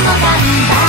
を頑張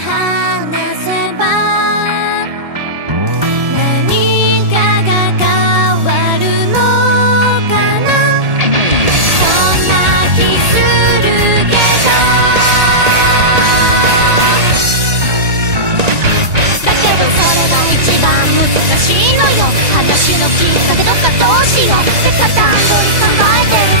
しいのよ。話のきっかけとかどうしよう。って片取り考えてる